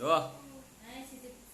ดู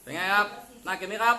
เป็นไงครับ น่ากินไหมครับ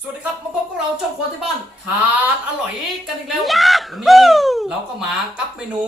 สวัสดีครับ มาพบกับเราช่องครัวที่บ้านทานอร่อยกันอีกแล้ว วันนี้เราก็มากับเมนู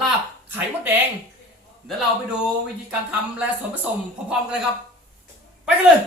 ลาบไข่มดแดง เดี๋ยวเราไปดูวิธีการทำและส่วนผสมพร้อมๆกันเลยครับ ไปกันเลย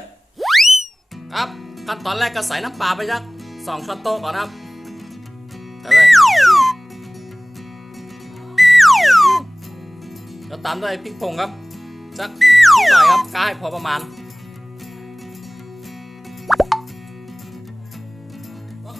ครับขั้นตอนแรกก็ใส่น้ำปลาไปสักสองช้อนโต๊ะก่อนนะครับใส่เลย แล้วตามด้วยพริกผงครับสักนิดหน่อยครับก้ให้พอประมาณ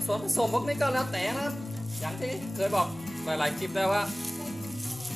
ส่วนผสมพวกนี้ก็แล้วแต่นะครับอย่างที่เคยบอกหลายๆคลิปแล้วว่า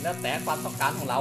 แล้วแต่ความต้องการของเรา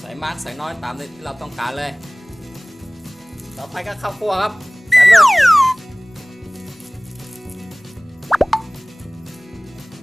ใส่มากใส่น้อยตามที่เราต้องการเลย ต่อไปก็ข้าวคั่วครับใส่เลย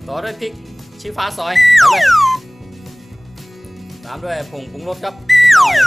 ต่อด้วยพริกชี้ฟ้าซอยใส่เลยามด้วยผงปรุงรสครับหน่อย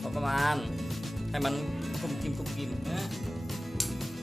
พอประมาณ ให้มันกลุ่มกิมกลุ่มกิม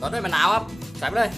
ต่อด้วยมะนาวครับใส่ไปเลย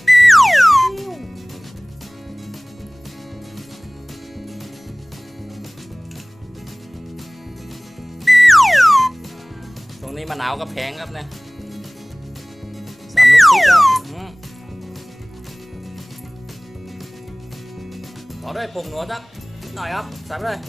ตรงนี้มะนาวก็แพงครับเนี่ยสามลูกซิปแล้วอืมต่อด้วยผงหนัวสักหน่อยครับใส่ไปเลย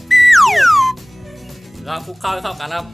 แล้วคลุกเข้าให้เข้ากันครับ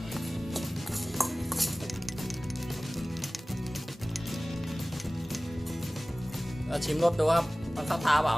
เราชิมรสดูครับ มันเข้าทาเปล่า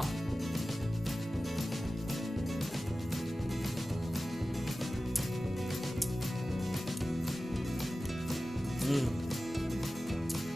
อืม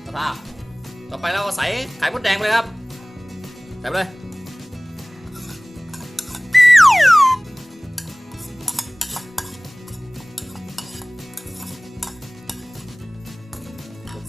เข้าทาต่อไปเราก็ใส่ไข่มดแดงไปเลยครับ ใส่ไปเลย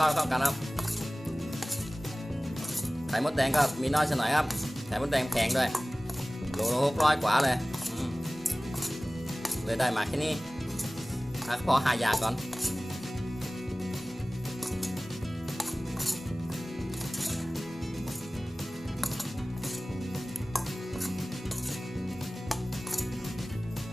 คลุกเข้าให้เข้ากันครับไข่มดแดงก็มีน้อยสักหน่อยครับไข่มดแดงแพงด้วยโลละหกร้อยกว่าเลยอืมเลยได้มาแค่นี้อะพอหายากก่อน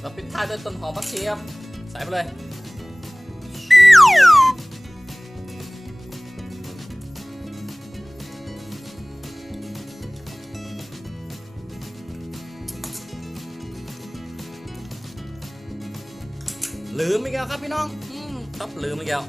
เราปิดท้ายด้วยต้นหอมผักชีครับ ใส่ไปเลย ลืมอีกแล้วครับพี่น้องอืมต้องลืมอีกแล้ว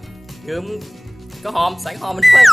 ลืมก็หอมใส่หอมมันด้วย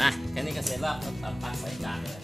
อะแค่นี้ก็เสร็จแล้วตัดตักใส่จานเลย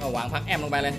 ก็วางพักแอมลงไปเลย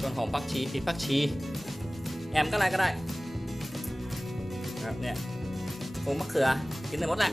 ต้นหอมพักชีพริกพักชี แอมก็อะไรก็ได้ ครับเนี่ยผงมะเขือกินได้หมดแหละ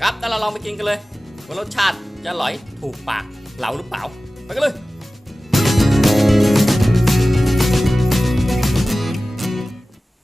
ครับแล้วเราลองไปกินกันเลยว่ารสชาติจะอร่อยถูกปากเราหรือเปล่า ไปกันเลย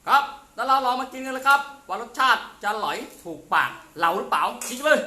ครับแล้วเราลองมากินกันเลยครับว่ารสชาติจะอร่อยถูกปากเราหรือเปล่ากินกันเลย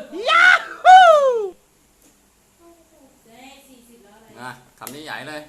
อะคำนี้ใหญ่เลย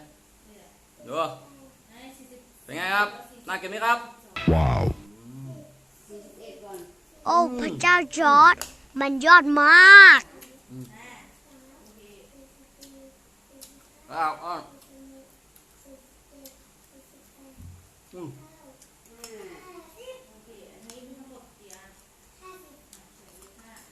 ดูเป็นไงครับน่ากินไหมครับ Wow. โอ้พระเจ้าจอร์ด มันยอดมากอ้าวอ้าวอืม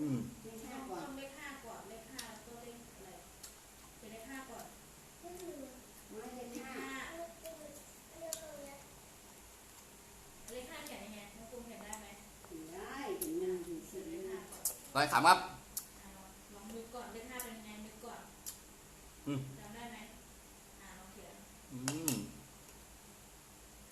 อืม ร้อยขำครับลองนึกก่อนเลขห้าเป็นไงนึกก่อนจำได้ไหมอ่าลองเขียนอืม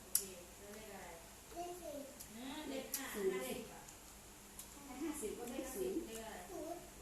โอเคแล้วเลขอะไรเลขห้าห้าเลขสิบก็เลขสิบเลขอะไร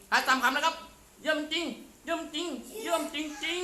ให้ตามคำนะครับ เยี่ยมจริง เยี่ยมจริง เยี่ยมจริงจริง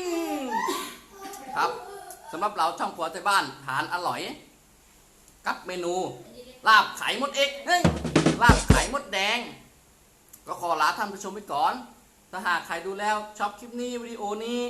ครับสำหรับเราช่องครัวในบ้านทานอร่อย กับเมนู ลาบไข่มดเอกเฮ้ย ลาบไข่มดแดง ก็ขอลาท่านผู้ชมไปก่อน ถ้าหากใครดูแล้วชอบคลิปนี้วิดีโอนี้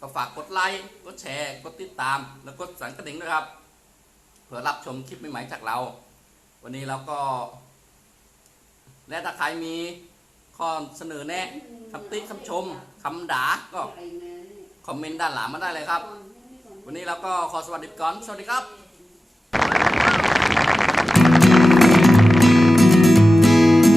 ก็ฝากกดไลค์ กดแชร์ กดติดตาม แล้วกดสั่นกระดิ่งด้วยครับ เพื่อรับชมคลิปใหม่ๆจากเรา วันนี้เราก็ และถ้าใครมีข้อเสนอแนะคำติคำชมคำด่าก็คอมเมนต์ด้านหลังมาได้เลยครับ วันนี้เราก็ขอสวัสดีก่อน สวัสดีครับ